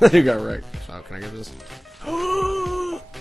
you got wrecked. So can I get this? I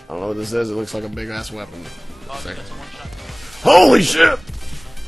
don't know what this is. It looks like a big ass weapon. Oh, Second. that's a one shot. Holy shit!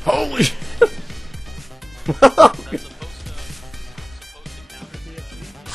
Holy shit! That's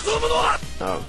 supposed to, oh. supposed to oh,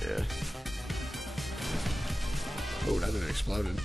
yeah. Oh, that didn't exploded.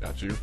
Got you.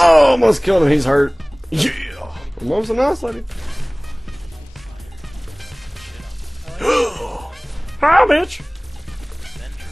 Oh, almost killed him. He's hurt. Yeah. Was the mouse lady? Hi, bitch.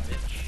Bitch.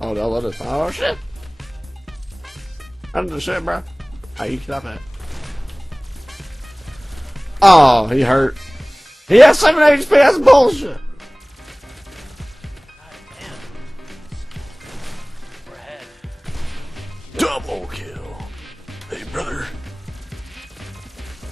Oh, no, let us. Oh, shit. Under the shit, bro. How you stop that? Oh, he hurt. He has 7 HP. That's bullshit. Double kill. Hey, brother.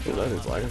Ooh, that is like him.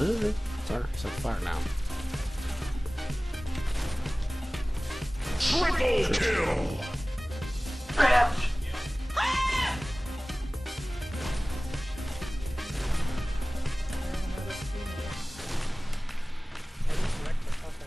Ooh, Sorry, set the fire now. Triple kill.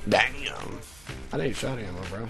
Damn. I need shot ammo, bro.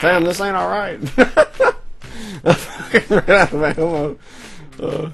Damn, this ain't alright. I fucking ran out of ammo. Uh,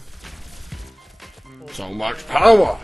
so much power.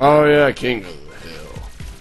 Oh yeah, King of the Hill.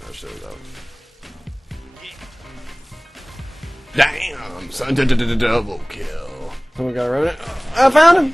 That shows up. Damn, son, d- d- d- double kill. Someone got a revenant. I found him.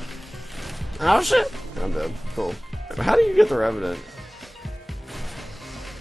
Oh shit. I'm dead. Cool. How do you get the revenant?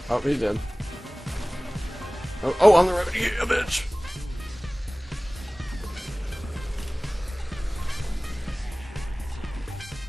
Oh, he's dead. Oh, oh, I'm the revenant. Yeah, bitch.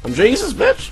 I'm Jesus, bitch.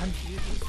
I'm Jesus.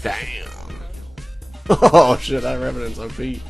Damn. Oh shit, that revenant's feet.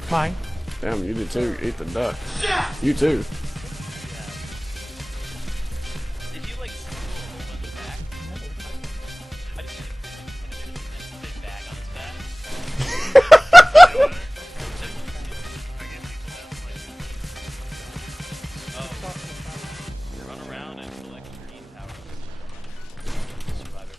Fine. Damn, you did too. Eat the duck. You too.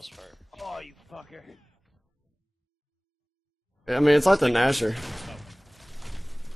Most part. Oh, you fucker. I mean, it's like the Nasher.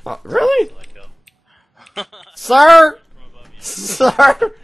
Oh, really? Uh, Sir? Sir?